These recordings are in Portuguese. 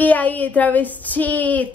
E aí, travesti?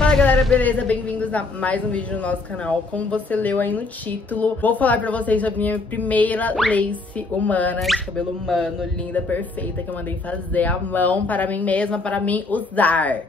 Fala galera, beleza? Bem-vindos a mais um vídeo no nosso canal. Como você leu aí no título, vou falar pra vocês sobre minha primeira lace humana, de cabelo humano, linda, perfeita, que eu mandei fazer à mão para mim mesma, para mim usar.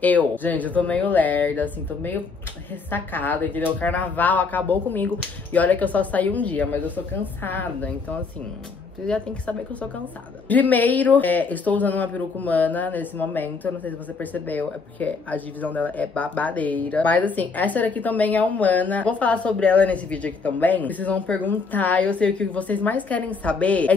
Eu. Gente, eu tô meio lerda, assim, tô meio ressacada, entendeu? O carnaval acabou comigo. E olha que eu só saí um dia, mas eu sou cansada. Então, assim, vocês já tem que saber que eu sou cansada. Primeiro, é, estou usando uma peruca humana nesse momento. Não sei se você percebeu, é porque a divisão dela é babadeira. Mas assim, essa daqui também é humana. Vou falar sobre ela nesse vídeo aqui também. Vocês vão perguntar, eu sei o que vocês mais querem saber é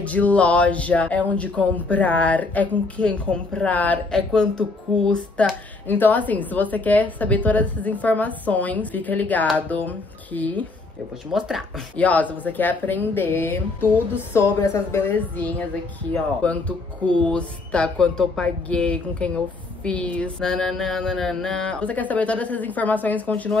de loja, é onde comprar, é com quem comprar, é quanto custa. Então assim, se você quer saber todas essas informações, fica ligado que eu vou te mostrar. E ó, se você quer aprender tudo sobre essas belezinhas aqui, ó. Quanto custa, quanto eu paguei, com quem eu fiz, nananana. Você quer saber todas essas informações? Continua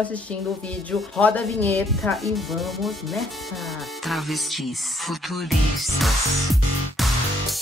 assistindo o vídeo, roda a vinheta e vamos nessa. Travestis futuristas.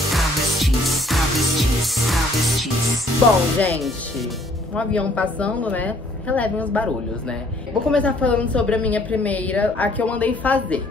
Travestis, travestis, travestis. Bom, gente, um avião passando, né? relevem os barulhos, né? Vou começar falando sobre a minha primeira, a que eu mandei fazer.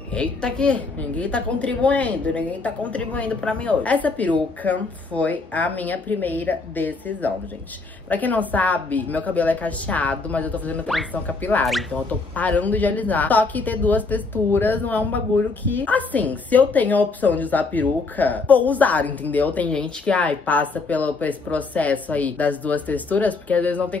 Eita que ninguém tá contribuindo, ninguém tá contribuindo pra mim hoje. Essa peruca foi a minha primeira decisão, gente. Pra quem não sabe, meu cabelo é cacheado, mas eu tô fazendo transição capilar, então eu tô parando de alisar. Só que ter duas texturas não é um bagulho que... Assim, se eu tenho a opção de usar peruca, vou usar, entendeu? Tem gente que, ai, passa pelo, por esse processo aí das duas texturas, porque às vezes não tem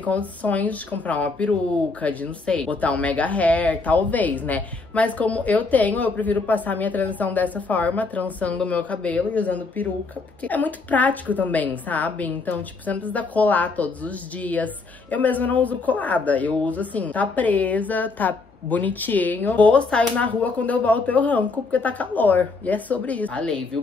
condições de comprar uma peruca, de, não sei, botar um mega hair, talvez, né? Mas como eu tenho, eu prefiro passar minha transição dessa forma, trançando o meu cabelo e usando peruca, porque é muito prático também, sabe? Então, tipo, você não precisa colar todos os dias. Eu mesma não uso colada, eu uso assim, tá presa, tá bonitinho. Vou, saio na rua, quando eu volto eu arranco, porque tá calor. E é sobre isso. Falei, viu,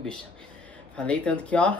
bicha? Falei tanto que, ó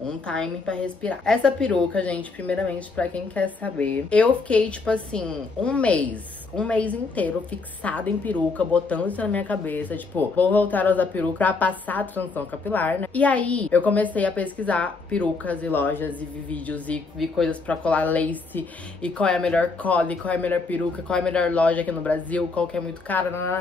um time pra respirar. Essa peruca, gente, primeiramente, pra quem quer saber, eu fiquei, tipo assim, um mês um mês inteiro fixada em peruca, botando isso na minha cabeça, tipo, vou voltar a usar peruca pra passar a transição capilar, né? E aí, eu comecei a pesquisar perucas e lojas e vi vídeos e vi coisas pra colar lace e qual é a melhor cola, qual é a melhor peruca, qual é a melhor loja aqui no Brasil, qual que é muito cara,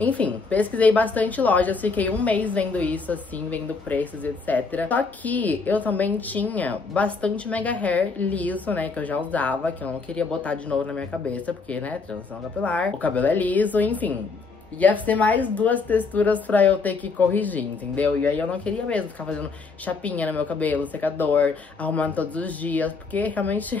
enfim, pesquisei bastante lojas, fiquei um mês vendo isso, assim, vendo preços e etc. Só que eu também tinha bastante mega hair liso, né, que eu já usava, que eu não queria botar de novo na minha cabeça, porque, né, transição capilar, o cabelo é liso, enfim. Ia ser mais duas texturas pra eu ter que corrigir, entendeu? E aí eu não queria mesmo ficar fazendo chapinha no meu cabelo, secador, arrumando todos os dias, porque realmente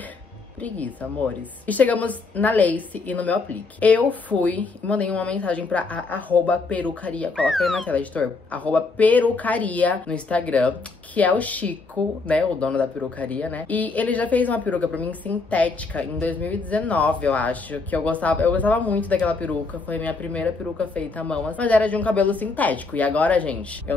Preguiça, amores. E chegamos na Lace e no meu aplique. Eu fui e mandei uma mensagem pra arroba perucaria. Coloca aí na tela, editor. Arroba perucaria no Instagram, que é o Chico, né? O dono da perucaria, né? E ele já fez uma peruca pra mim sintética em 2019, eu acho. Que eu gostava, eu gostava muito daquela peruca. Foi minha primeira peruca feita à mão. Mas era de um cabelo sintético. E agora, gente, eu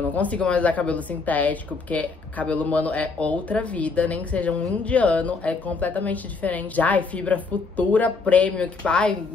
não consigo mais usar cabelo sintético, porque cabelo humano é outra vida. Nem que seja um indiano, é completamente diferente. Ai, fibra futura premium, que ai,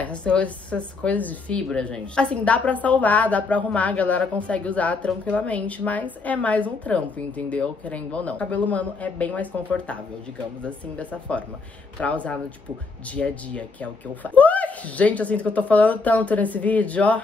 essas, essas coisas de fibra, gente. Assim, dá pra salvar, dá pra arrumar, a galera consegue usar tranquilamente, mas é mais um trampo, entendeu? Querendo ou não. O cabelo humano é bem mais confortável, digamos assim, dessa forma. Pra usar no, tipo, dia a dia, que é o que eu faço. Ui, gente, eu sinto que eu tô falando tanto nesse vídeo, ó.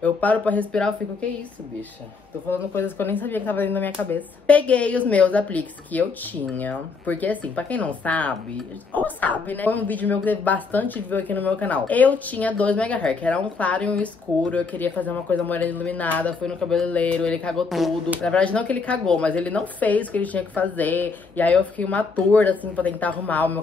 Eu paro pra respirar, eu fico, que isso, bicha? Tô falando coisas que eu nem sabia que tava dentro da minha cabeça. Peguei os meus apliques que eu tinha. Porque assim, pra quem não sabe, ou sabe, né? Foi um vídeo meu que teve bastante view aqui no meu canal. Eu tinha dois mega hair, que era um claro e um escuro. Eu queria fazer uma coisa morena iluminada. Fui no cabeleireiro, ele cagou tudo. Na verdade, não que ele cagou, mas ele não fez o que ele tinha que fazer. E aí eu fiquei uma torda, assim, pra tentar arrumar o meu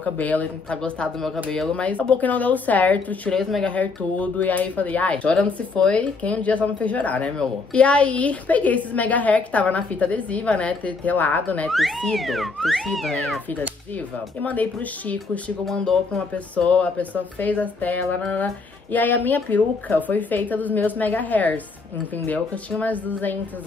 cabelo e tentar gostar do meu cabelo. Mas acabou que não deu certo. Tirei os mega hair tudo. E aí falei, ai, chorando se foi, quem um dia só me fez chorar, né, meu amor? E aí, peguei peguei esses mega hair que tava na fita adesiva, né? Telado, né? Tecido. Tecido, né? Na fita adesiva. E mandei pro Chico. O Chico mandou pra uma pessoa. A pessoa fez as telas. E aí a minha peruca foi feita dos meus mega hairs, entendeu? Que eu tinha umas 200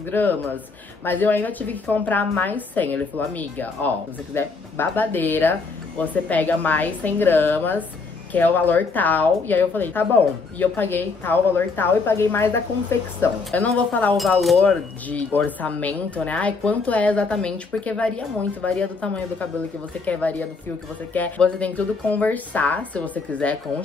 gramas, mas eu ainda tive que comprar mais 100. Ele falou, amiga, ó, se você quiser babadeira, você pega mais 100 gramas que é o valor tal. E aí eu falei, tá bom. E eu paguei tal, valor tal, e paguei mais da confecção. Eu não vou falar o valor de orçamento, né? Ai, quanto é exatamente, porque varia muito. Varia do tamanho do cabelo que você quer, varia do fio que você quer. Você tem tudo conversar, se você quiser, com o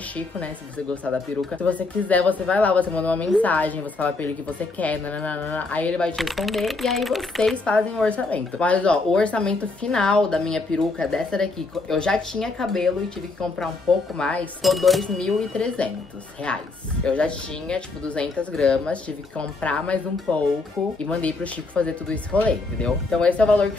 Chico, né? Se você gostar da peruca. Se você quiser, você vai lá, você manda uma mensagem, você fala pra ele que você quer, nananana, aí ele vai te responder e aí vocês fazem o orçamento. Mas, ó, o orçamento final da minha peruca, dessa daqui, eu já tinha cabelo e tive que comprar um pouco mais, foi 2.300 reais. Eu já tinha, tipo, 200 gramas, tive que comprar mais um pouco e mandei pro Chico fazer tudo esse rolê, entendeu? Então esse é o valor que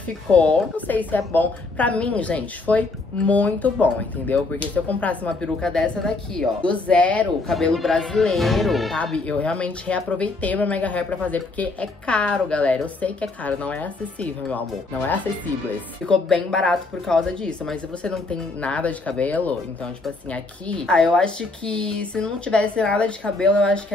ficou. Não sei se é bom. Pra mim, gente, foi muito bom, entendeu? Porque se eu comprasse uma peruca dessa daqui, ó, do zero, cabelo brasileiro, sabe? Eu realmente reaproveitei meu Mega Hair pra fazer, porque é caro, galera. Eu sei que é caro, não é acessível, meu amor. Não é acessível. Ficou bem barato por causa disso, mas se você não tem nada de cabelo, então, tipo assim, aqui... Ah, eu acho que se não tivesse nada de cabelo, eu acho que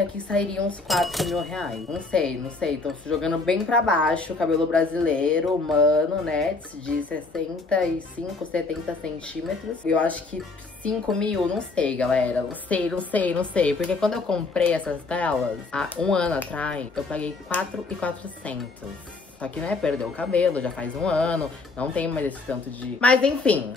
aqui sairia uns 4 mil reais. Não sei, não sei. Tô jogando bem pra baixo, cabelo brasileiro, humano, né? De 65, 70 centímetros. Eu acho que 5 mil, não sei, galera. Não sei, não sei, não sei. Porque quando eu comprei essas telas, há um ano atrás, eu paguei 4,400. Só que, né, perdeu o cabelo, já faz um ano, não tem mais esse tanto de... Mas enfim,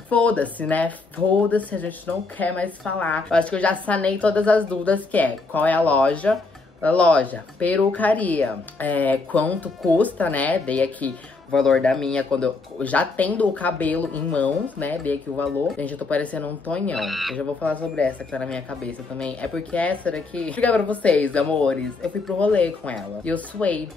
foda-se, né? Foda-se, a gente não quer mais falar. Eu acho que eu já sanei todas as dúvidas, que é qual é a loja, loja, perucaria, é, quanto custa, né? Dei aqui o valor da minha quando eu já tendo o cabelo em mãos, né? Dei aqui o valor. Gente, eu tô parecendo um tonhão. Eu já vou falar sobre essa que tá na minha cabeça também. É porque essa daqui, explicar pra vocês, amores, eu fui pro rolê com ela. E eu suei,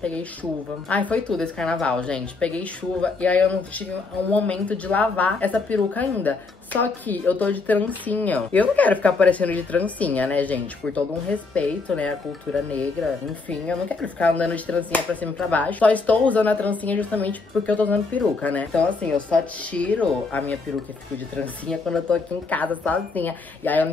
peguei chuva. Ai, foi tudo esse carnaval, gente. Peguei chuva e aí eu não tive um momento de lavar essa peruca ainda. Só que eu tô de trancinha. Eu não quero ficar parecendo de trancinha, né, gente? Por todo um respeito, né, à cultura negra. Enfim, eu não quero ficar andando de trancinha pra cima e pra baixo. Só estou usando a trancinha justamente porque eu tô usando peruca, né? Então, assim, eu só tiro a minha peruca e fico de trancinha quando eu tô aqui em casa sozinha. E aí eu não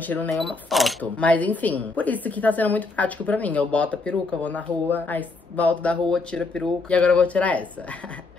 tiro nenhuma foto. Mas, enfim, por isso que tá sendo muito prático pra mim. Eu boto a peruca, vou na rua, aí volto da rua, tiro a peruca. E agora eu vou tirar essa.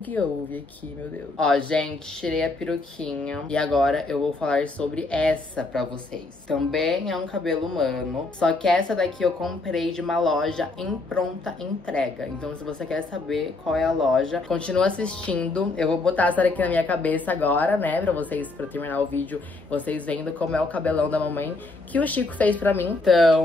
O que houve aqui, meu Deus? Ó, gente, tirei a peruquinha e agora eu vou falar sobre essa pra vocês. Também é um cabelo humano, só que essa daqui eu comprei de uma loja em pronta entrega. Então se você quer saber qual é a loja, continua assistindo. Eu vou botar essa daqui na minha cabeça agora, né, pra vocês, pra terminar o vídeo, vocês vendo como é o cabelão da mamãe que o Chico fez pra mim. Então,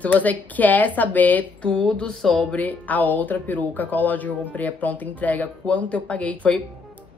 se você quer saber tudo sobre a outra peruca, qual loja eu comprei, a pronta entrega, quanto eu paguei. Foi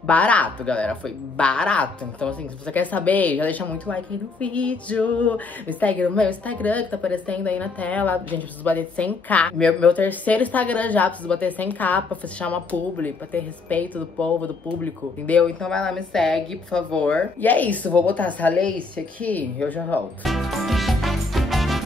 barato, galera. Foi barato. Então, assim, se você quer saber, já deixa muito like aí no vídeo. Me segue no meu Instagram, que tá aparecendo aí na tela. Gente, eu preciso bater 100k. Meu, meu terceiro Instagram já, preciso bater 100k pra fechar uma publi, pra ter respeito do povo, do público, entendeu? Então vai lá, me segue, por favor. E é isso, vou botar essa lace aqui e eu já volto.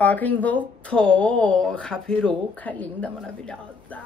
Ó quem voltou, a peruca linda, maravilhosa.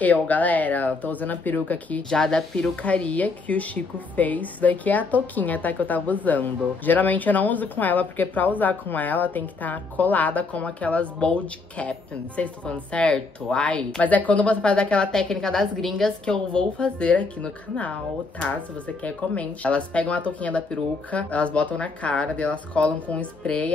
Eu, galera, tô usando a peruca aqui já da perucaria que o Chico fez. Isso daqui é a touquinha, tá? Que eu tava usando. Geralmente eu não uso com ela, porque pra usar com ela tem que estar tá colada com aquelas bold cap. Não sei se tô falando certo. Ai. Mas é quando você faz aquela técnica das gringas que eu vou fazer aqui no canal, tá? Se você quer, comente. Elas pegam a touquinha da peruca, elas botam na cara, daí elas colam com um spray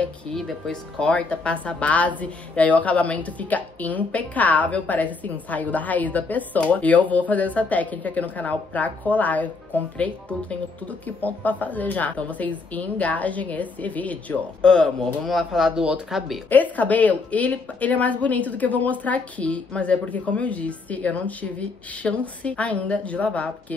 aqui, depois corta, passa a base. E aí o acabamento fica impecável. Parece assim, saiu da raiz da pessoa. E eu vou fazer essa técnica aqui no canal pra colar. Eu comprei tudo, tenho tudo aqui ponto pra fazer já. Então vocês engajem esse vídeo. Amo. Vamos lá falar do outro cabelo. Esse cabelo, ele, ele é mais bonito do que eu vou mostrar aqui. Mas é porque, como eu disse, eu não tive chance ainda de lavar. Porque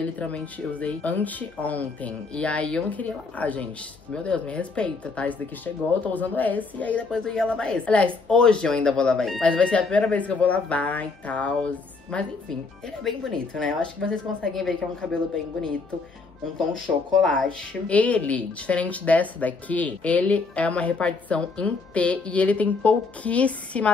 literalmente eu usei anteontem. E aí eu não queria lavar, gente. Meu Deus, me respeita, tá? Esse daqui chegou, eu tô usando esse. E aí depois eu ia lavar esse. Aliás, hoje eu ainda vou lavar esse. Mas vai ser a primeira vez que eu vou lavar e tal. Mas enfim, ele é bem bonito, né? Eu acho que vocês conseguem ver que é um cabelo bem bonito. Um tom chocolate. Ele, diferente dessa daqui, ele é uma repartição em T e ele tem pouquíssima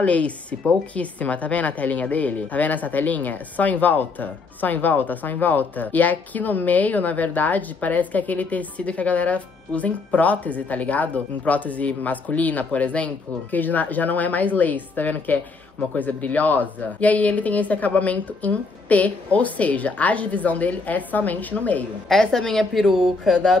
lace. Pouquíssima. Tá vendo a telinha dele? Tá vendo essa telinha? Só em volta. Só em volta, só em volta. E aqui no meio, na verdade, parece que é aquele tecido que a galera usa em prótese, tá ligado? Em prótese masculina, por exemplo. Que já não é mais lace, tá vendo? Que é uma coisa brilhosa. E aí ele tem esse acabamento em T, ou seja, a divisão dele é somente no meio. Essa é a minha peruca da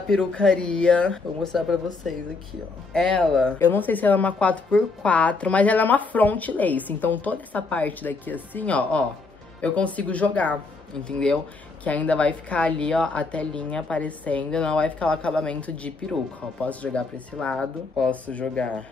perucaria. Vou mostrar pra vocês aqui, ó. Ela, eu não sei se ela é uma 4x4, mas ela é uma front lace. Então toda essa parte daqui assim, ó, ó, eu consigo jogar, entendeu? Que ainda vai ficar ali, ó, a telinha aparecendo, não vai ficar o acabamento de peruca, ó. Posso jogar pra esse lado, posso jogar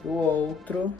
pro outro.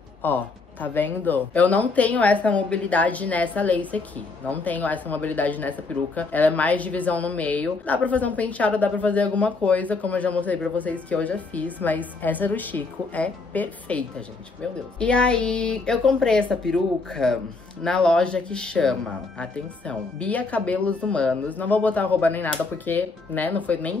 Ó, tá vendo? Eu não tenho essa mobilidade nessa lace aqui. Não tenho essa mobilidade nessa peruca. Ela é mais divisão no meio. Dá pra fazer um penteado, dá pra fazer alguma coisa, como eu já mostrei pra vocês que eu já fiz. Mas essa do Chico é perfeita, gente. Meu Deus. E aí, eu comprei essa peruca na loja que chama, atenção, Bia Cabelos Humanos. Não vou botar arroba nem nada, porque, né, não foi nem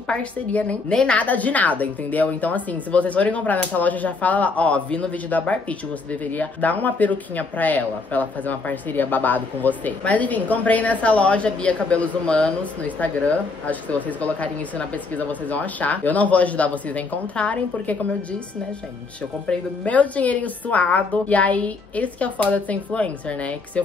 parceria, nem, nem nada de nada, entendeu? Então, assim, se vocês forem comprar nessa loja, já fala lá, ó, vi no vídeo da Barbit, você deveria dar uma peruquinha pra ela, pra ela fazer uma parceria babado com você. Mas, enfim, comprei nessa loja, Bia Cabelos Humanos, no Instagram. Acho que se vocês colocarem isso na pesquisa, vocês vão achar. Eu não vou ajudar vocês a encontrarem, porque, como eu disse, né, gente, eu comprei do meu dinheirinho suado. E aí, esse que é o foda de ser influencer, né? Que se eu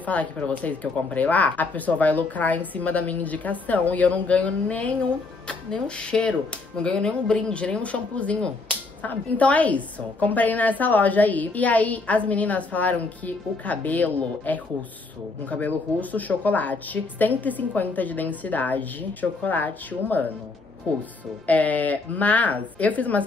falar aqui pra vocês que eu comprei lá, a pessoa vai lucrar em cima da minha indicação e eu não ganho nenhum, nenhum cheiro, não ganho nenhum brinde, nenhum shampoozinho. Sabe? Então é isso. Comprei nessa loja aí. E aí, as meninas falaram que o cabelo é russo. Um cabelo russo, chocolate. 150 de densidade, chocolate humano russo. É, mas eu fiz umas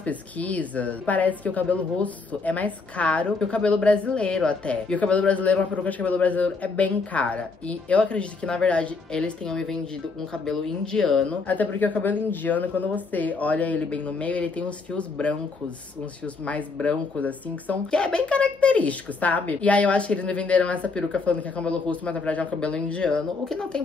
pesquisas parece que o cabelo russo é mais caro que o cabelo brasileiro até. E o cabelo brasileiro, uma peruca de cabelo brasileiro é bem cara. E eu acredito que, na verdade, eles tenham me vendido um cabelo indiano. Até porque o cabelo indiano, quando você olha ele bem no meio, ele tem uns fios brancos, uns fios mais brancos, assim, que são... Que é bem característico, sabe? E aí eu acho que eles me venderam essa peruca falando que é cabelo russo, mas na verdade é um cabelo indiano. O que não tem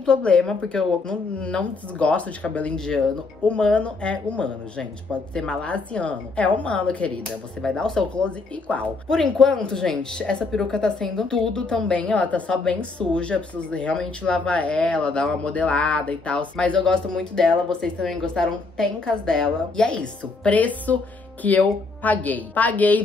problema, porque eu não, não desgosto de cabelo indiano. Humano humano é humano, gente. Pode ser malasiano. É humano, querida. Você vai dar o seu close igual. Por enquanto, gente, essa peruca tá sendo tudo também. Ela tá só bem suja. Eu preciso realmente lavar ela, dar uma modelada e tal. Mas eu gosto muito dela. Vocês também gostaram tencas dela. E é isso. Preço que eu paguei. Paguei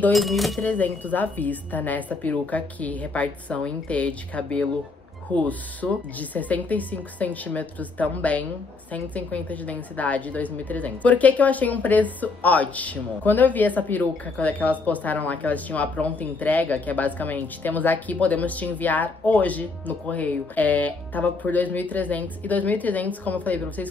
2.300 à vista nessa peruca aqui, repartição em T de cabelo russo, de 65 centímetros também, 150 de densidade, 2.300. Por que que eu achei um preço ótimo? Quando eu vi essa peruca, é que elas postaram lá que elas tinham a pronta entrega, que é basicamente, temos aqui, podemos te enviar hoje no correio. É, tava por 2.300 e 2.300, como eu falei pra vocês,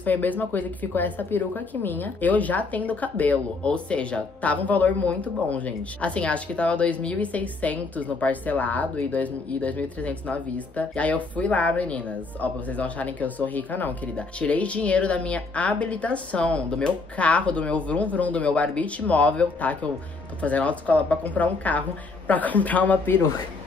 foi a mesma coisa que ficou essa peruca aqui minha, eu já tendo cabelo. Ou seja, tava um valor muito bom, gente. Assim, acho que tava 2.600 no parcelado e 2.300 na vista. E aí eu fui lá, meninas. Ó, pra vocês não acharem que eu sou rica não, querida. Tirei dinheiro dinheiro da minha habilitação, do meu carro, do meu vrum vrum, do meu barbite móvel, tá? Que eu tô fazendo autoescola pra comprar um carro, pra comprar uma peruca.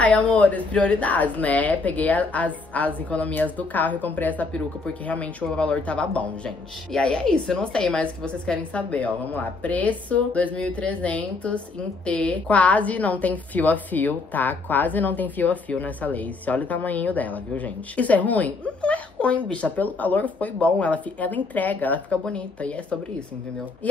Ai, amores, prioridades, né? Peguei as, as economias do carro e comprei essa peruca porque realmente o valor tava bom, gente. E aí é isso, eu não sei mais o que vocês querem saber, ó. Vamos lá. Preço, 2.300 em T. Quase não tem fio a fio, tá? Quase não tem fio a fio nessa lace. Olha o tamanho dela, viu, gente? Isso é ruim? Não é ruim, bicha. Pelo valor foi bom. Ela, ela entrega, ela fica bonita. E é sobre isso, entendeu? E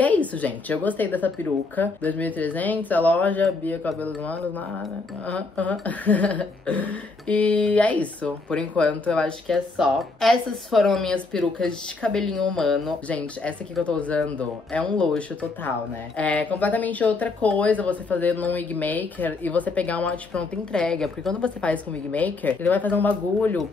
é isso, gente. Eu gostei dessa peruca. 2.300, a loja, Bia Cabelos Humanos, nada. Uhum, uhum. e é isso. Por enquanto, eu acho que é só. Essas foram as minhas perucas de cabelinho humano. Gente, essa aqui que eu tô usando é um luxo total, né? É completamente outra coisa você fazer num wig maker e você pegar uma de pronta entrega. Porque quando você faz com wig maker, ele vai fazer um bagulho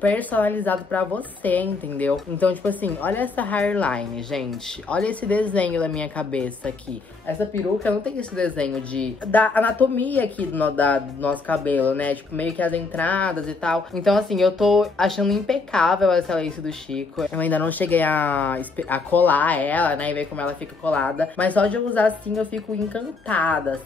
personalizado pra você, entendeu? Então, tipo assim, olha essa hairline, gente. Olha esse desenho da minha cabeça aqui. Essa peruca não tem esse desenho de da anatomia aqui do, da, do nosso cabelo, né? Tipo, meio que as entradas e tal. Então, assim, eu tô achando impecável essa lace do Chico. Eu ainda não cheguei a, a colar ela, né? E ver como ela fica colada. Mas só de usar assim, eu fico encantada,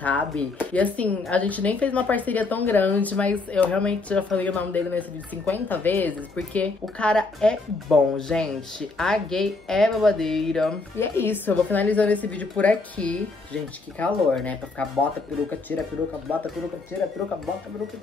sabe? E assim, a gente nem fez uma parceria tão grande, mas eu realmente já falei o nome dele nesse vídeo 50 vezes, porque o cara é bom, gente. A gay é babadeira. E é isso, eu vou finalizando esse vídeo por aqui. Gente, que calor, né? Pra ficar bota, peruca, tira, peruca, bota, peruca, tira, peruca, bota, peruca,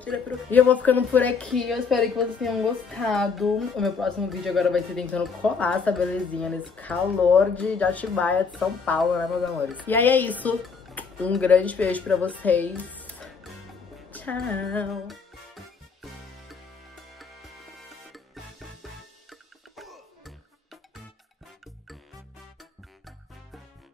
E eu vou ficando por aqui. Eu espero que vocês tenham gostado. O meu próximo vídeo agora vai ser tentando colar essa belezinha nesse calor de Atibaia, de São Paulo, né, meus amores? E aí é isso. Um grande beijo pra vocês. Tchau!